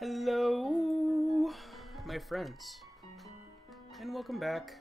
Hello, my friends, and welcome back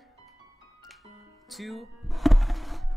to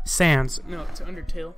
Sans. No, to Undertale.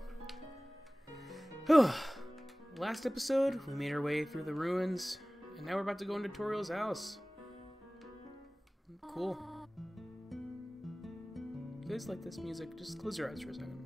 Last episode, we made our way through the ruins, and now we're about to go into Toriel's house. Cool. You guys like this music? Just close your eyes for a second.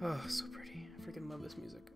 Oh, so pretty. I freaking love this music.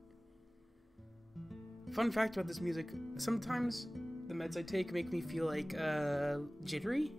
Fun fact about this music sometimes the meds I take make me feel like uh, jittery,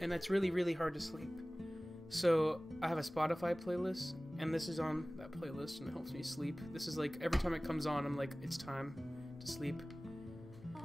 and that's really, really hard to sleep. So I have a Spotify playlist, and this is on that playlist, and it helps me sleep. This is like every time it comes on, I'm like, it's time to sleep.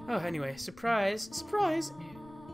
Oh, anyway, surprise, surprise!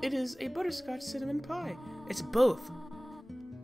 It is a butterscotch cinnamon pie. It's both.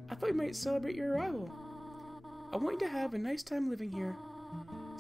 I thought you might celebrate your arrival. I want you to have a nice time living here.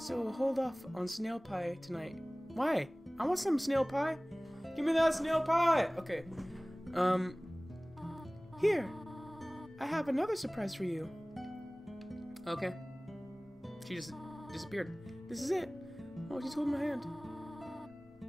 So hold off on snail pie tonight. Why? I want some snail pie. Give me that snail pie. Okay. Um. Here. I have another surprise for you. Okay. She just disappeared. This is it. Oh, she's holding my hand.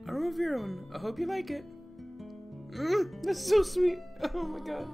A room of your own. I hope you like it. Mm, that's so sweet. Oh my god.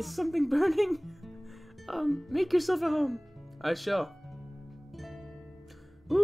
Is something burning? Um, make yourself at home. I shall.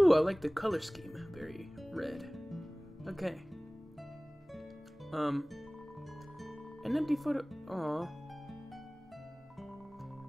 Ooh, I like the color scheme. Very red. Okay. Um. An empty photo. Aw.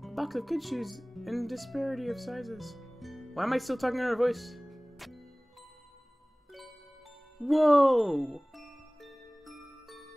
A box of kid shoes in disparity of sizes. Why am I still talking in her voice? Whoa!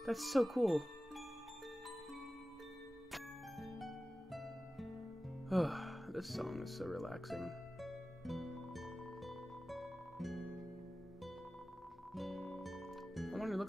That's so cool. Oh, this song is so relaxing.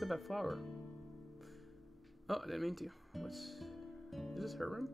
That flower. Oh, I didn't mean to. What's... Is this her room?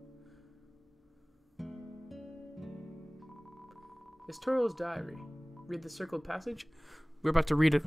It's Toriel's diary. Read the circled passage. We're about to read it.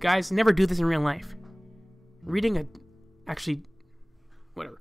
Guys, never do this in real life. Reading a... Actually... Whatever.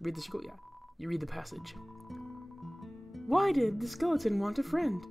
Read the circle... Yeah. You read the passage. Why did the skeleton want a friend?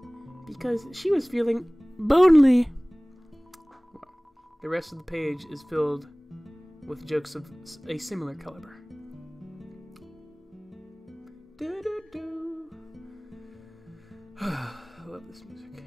Because she was feeling bonely. The rest of the page is filled with jokes of a similar caliber. I love this music.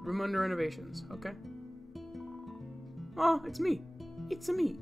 Room under renovations. Okay. Oh, it's me. It's a me.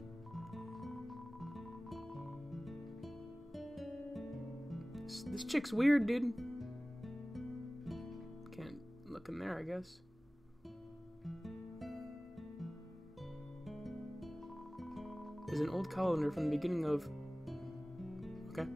This, this chick's weird, dude. Can't look in there, I guess. There's an old calendar from the beginning of. Okay.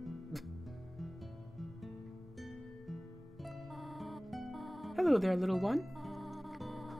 Hello there, little one.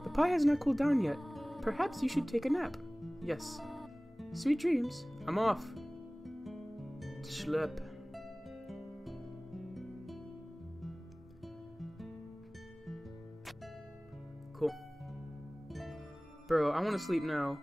The pie has not cooled down yet. Perhaps you should take a nap. Yes. Sweet dreams. I'm off. Schlep. Cool. Bro, I want to sleep now.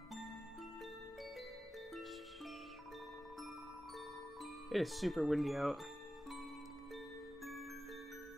It is super windy out.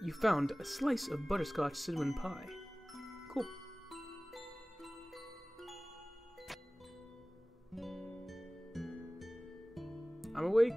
You found a slice of butterscotch cinnamon pie. Cool. I'm awake.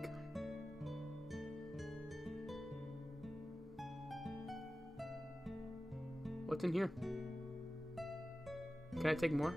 What's in here? Can I take more?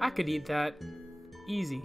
I could eat that. Easy.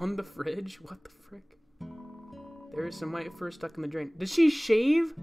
On the fridge? What the frick? There is some white fur stuck in the drain. Did she shave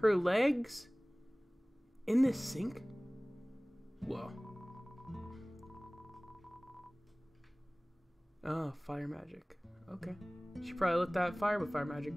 her legs in this sink? Whoa. Oh, fire magic. Okay. She probably lit that fire with fire magic.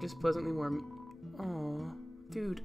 Just pleasantly warm. Oh, dude.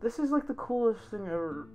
This is like the coolest thing ever.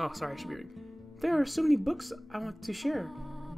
Oh, sorry, I should be reading. There are so many books I want to share.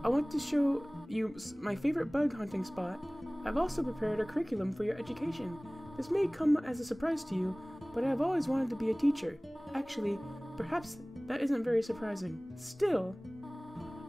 I want to show you my favorite bug hunting spot. I've also prepared a curriculum for your education. This may come as a surprise to you, but I've always wanted to be a teacher. Actually, perhaps that isn't very surprising. Still,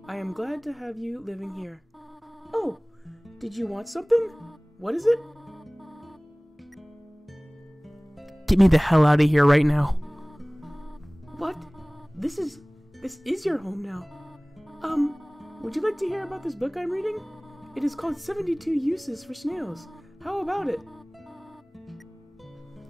I am glad to have you living here. Oh, did you want something? What is it? Get me the hell out of here right now. This is this is your home now. Um, would you like to hear about this book I'm reading? It is called 72 Uses for Snails. How about it?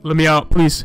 Let me out, please.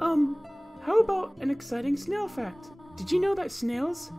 Um, how about an exciting snail fact? Did you know that snails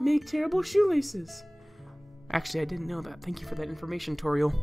make terrible shoelaces? Actually, I didn't know that. Thank you for that information, Toriel.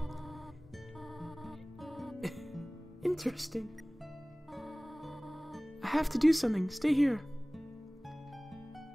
Interesting. I have to do something. Stay here.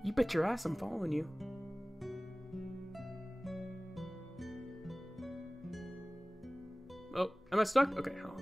You bet your ass I'm following you. Oh, am I stuck? Okay. Oh.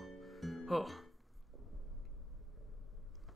oh.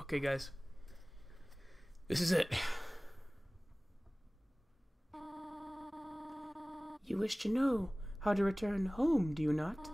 Okay, guys. This is it. You wish to know how to return home, do you not?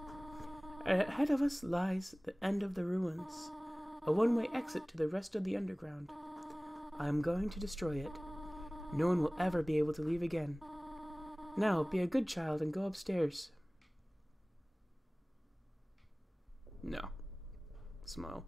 Ahead of us lies the end of the ruins, a one way exit to the rest of the underground. I am going to destroy it. No one will ever be able to leave again. Now, be a good child and go upstairs. No. Smile.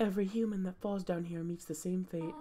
Every human that falls down here meets the same fate.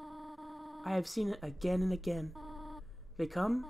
I have seen it again and again. They come,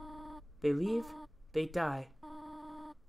they leave, they die.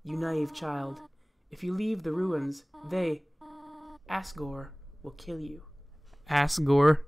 You naive child, if you leave the ruins, they, Asgore, will kill you. Ass gore.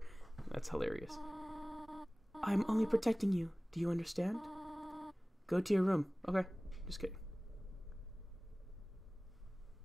That's hilarious. I'm only protecting you. Do you understand? Go to your room. Okay, just kidding.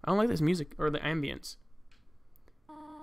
I don't like this music or the ambience.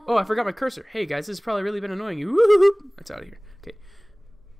Oh, I forgot my cursor. Hey guys, this has probably really been annoying you. That's out of here. Okay.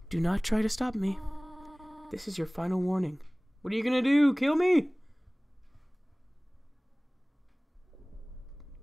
Do not try to stop me. This is your final warning. What are you gonna do? Kill me?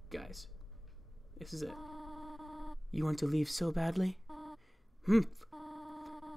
Guys, this is it. You want to leave so badly? Humph.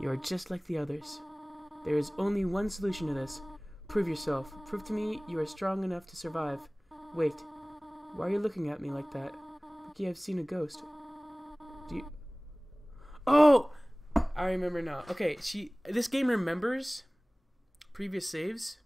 You are just like the others. There is only one solution to this. Prove yourself. Prove to me you are strong enough to survive. Wait. Why are you looking at me like that? Like you have seen a ghost. Do you... Oh! I remember now. Okay, she. This game remembers previous saves.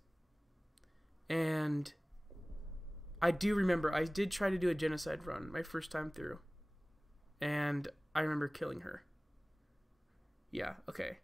And I do remember I did try to do a genocide run my first time through. And I remember killing her. Yeah, okay.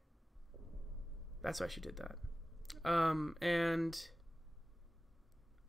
That's why she did that. Um and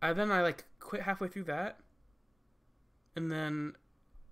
I then I like quit halfway through that. And then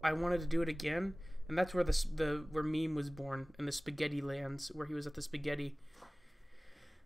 I wanted to do it again, and that's where the the where meme was born in the spaghetti lands where he was at the spaghetti.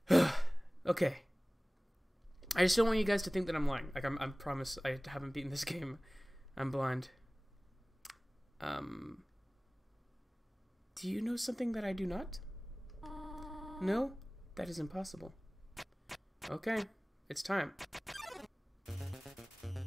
okay. I just don't want you guys to think that I'm lying. Like I'm, I promise I haven't beaten this game. I'm blind. Um. Do you know something that I do not? No, that is impossible. Okay, it's time.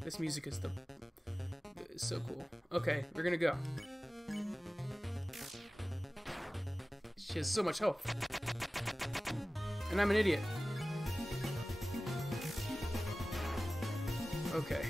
This music is the is so cool. Okay, we're gonna go. She has so much health. And I'm an idiot. Okay.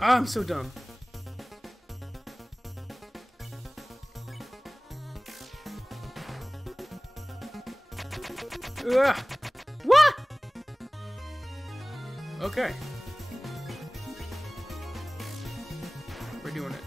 Ah, I'm so dumb. Ugh. What? Okay. We're doing it.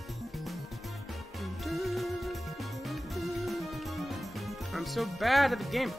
I'm so bad at the game.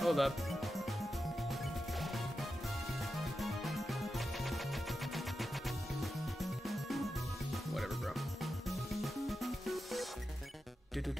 Hold up.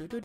Okay.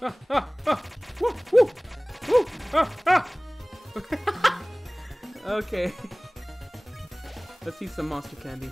Ah, ah, ah! Woo, woo, woo! Ah, ah! okay. Let's eat some monster candy.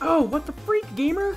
Oh, what the freak, gamer?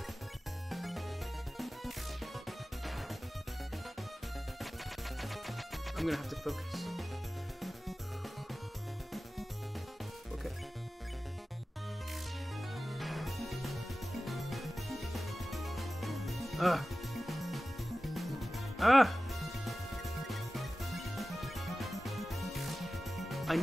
I'm gonna have to focus.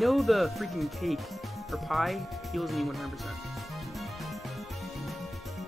Know the freaking cake or pie heals me 100%.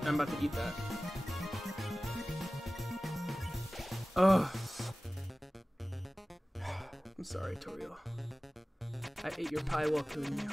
I'm about to eat that. Ugh. I'm sorry, Toriel. I ate your pie while killing you.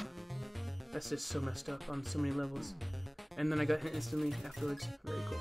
That's just so messed up on so many levels. And then I got hit instantly afterwards. Very cool.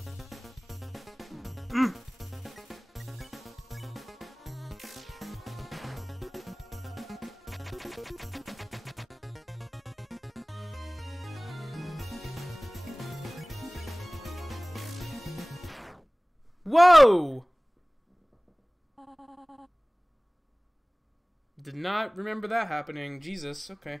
Did not remember that happening. Jesus, okay.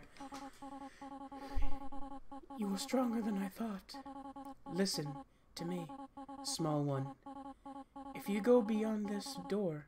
You were stronger than I thought. Listen to me, small one. If you go beyond this door,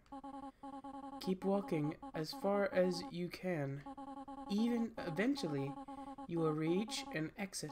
keep walking as far as you can. Even eventually, you will reach an exit.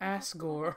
Asgore.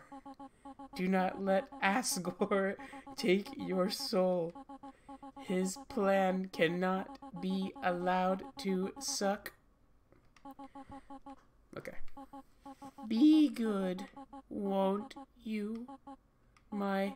Do not let Asgore take your soul. His plan cannot be allowed to suck. Okay. Be good, won't you, my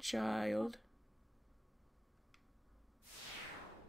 child?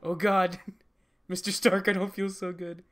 Oh god. Mr. Stark, I don't feel so good.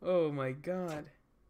Oh my god.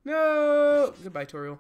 No! Goodbye, Toriel.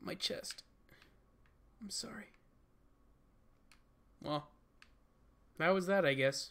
My chest. I'm sorry. Well, that was that, I guess.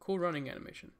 Cool running animation.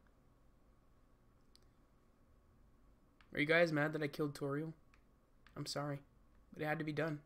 Are you guys mad that I killed Toriel? I'm sorry, but it had to be done.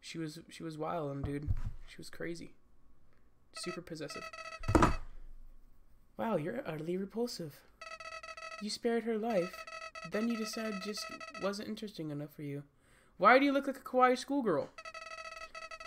She was she was wild, um, dude. She was crazy. Super possessive. Wow, you're utterly repulsive. You spared her life, then you decided just wasn't interesting enough for you. Why do you look like a kawaii schoolgirl?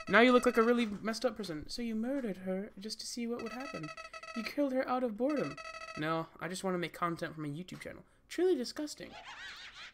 Now you look like a really messed up person. So you murdered her just to see what would happen. You killed her out of boredom. No, I just want to make content for my YouTube channel. Truly disgusting.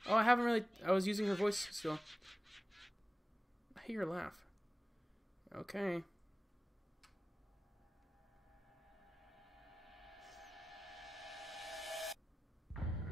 Oh, I haven't really... I was using her voice still. I hear her laugh. Okay.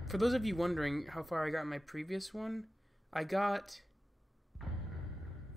For those of you wondering how far I got in my previous one, I got...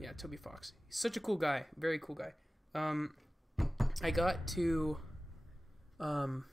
Yeah, Toby Fox. He's such a cool guy. Very cool guy. Um, I got to... Um,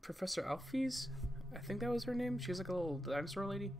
Professor Alphys. I think that was her name. She was like a little dinosaur lady.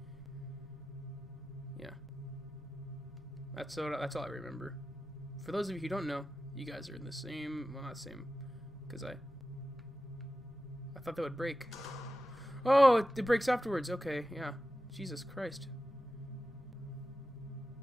Yeah. That's all, that's all I remember. For those of you who don't know, you guys are in the same... Well, not same. Because I... I thought that would break. Oh, it, it breaks afterwards. Okay, yeah. Jesus Christ.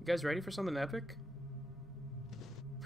You guys ready for something epic?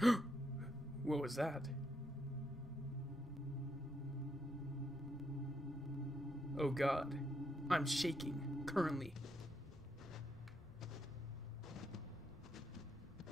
what was that? Oh god. I'm shaking, currently.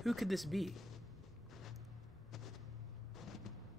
Who could this be?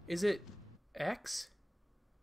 Is it X?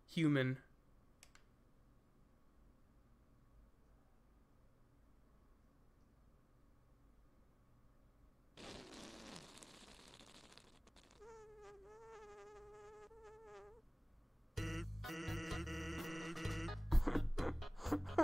Human.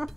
I'm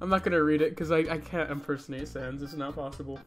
not gonna read it because I, I can't impersonate Sans. It's not possible.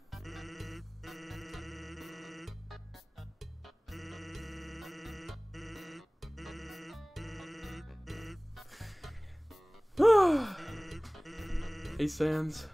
Hey Sans.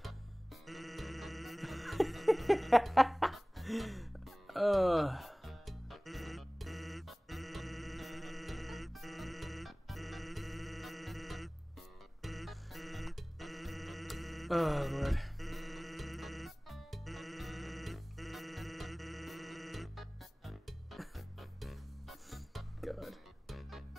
uh.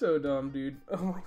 So dumb, dude. Oh my.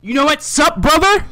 You know what's up, brother?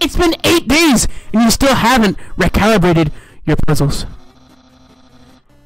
It's been eight days, and you still haven't recalibrated your puzzles.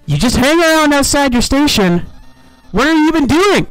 You just hang around outside your station. What are you even doing?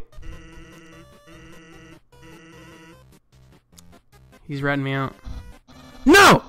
He's ratting me out. No!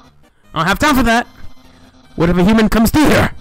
I don't have time for that. What if a human comes through here?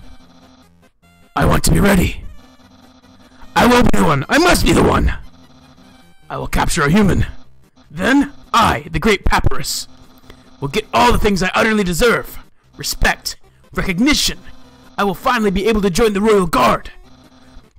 I want to be ready. I will be the one. I must be the one. I will capture a human. Then, I, the great Papyrus, will get all the things I utterly deserve. Respect, recognition. I will finally be able to join the Royal Guard.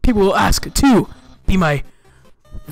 People will ask, to be my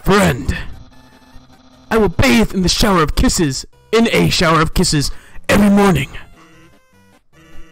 friend. I will bathe in the shower of kisses, in a shower of kisses, every morning.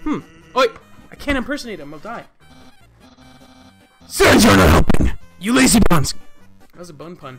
Hmm. Oi! I can't impersonate him, I'll die. Sans, you're not helping! You lazy buns! That was a bun pun.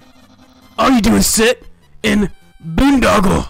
All you do is sit and boondoggle.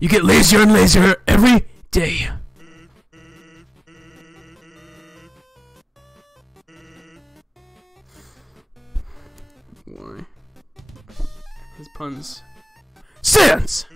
You get lazier and lazier every day. Why? His puns. Sans!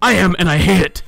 I am, and I hate it.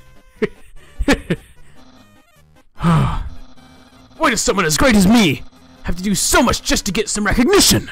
Why does someone as great as me have to do so much just to get some recognition?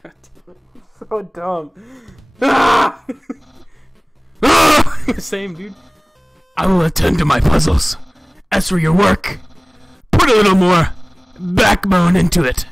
God damn it. So dumb. Ah! Ah! Same, dude. I will attend to my puzzles. As for your work, put a little more backbone into it.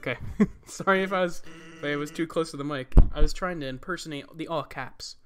okay. Sorry if I was if I was too close to the mic. I was trying to impersonate the all caps.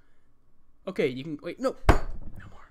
Okay, you can wait. No, no more.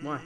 Why?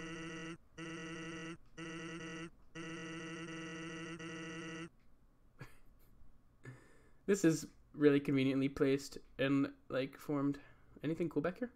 This is really conveniently placed and like formed. Anything cool back here?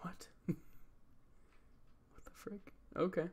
What? what the frick? Okay.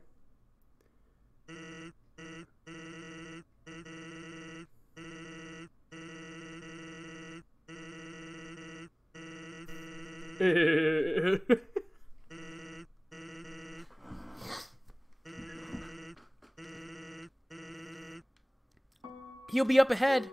He'll be up ahead,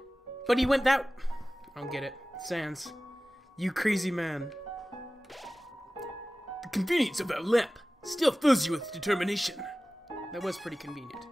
but he went that. I don't get it. Sans, you crazy man. The convenience of that lamp still fills you with determination. That was pretty convenient.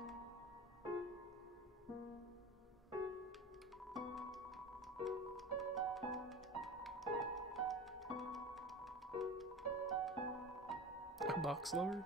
A box lover?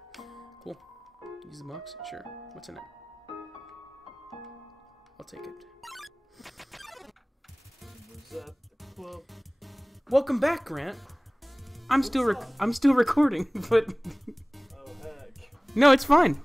Cool. Use the box? Sure. What's in it? I'll take it. Welcome back, Grant. I'm still I'm still recording, but. No, it's fine.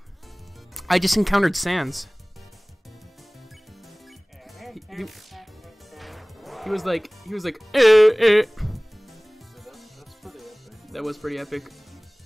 I just encountered Sans. He, he, was like he was like eh, eh. That was pretty epic.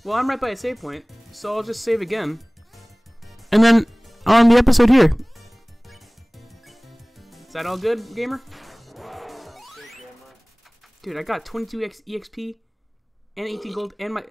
Well, I'm right by a save point, so I'll just save again. And then on the episode here. Is that all good, gamer? Dude, I got 22 X EXP and 18 gold and my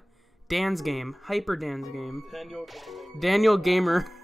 Dan's game, Hyper Dan's game. Daniel Gaming. Daniel Gamer.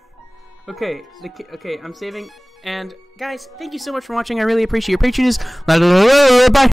Okay, the ki- okay, I'm saving. And guys, thank you so much for watching. I really appreciate your patronage. Bye.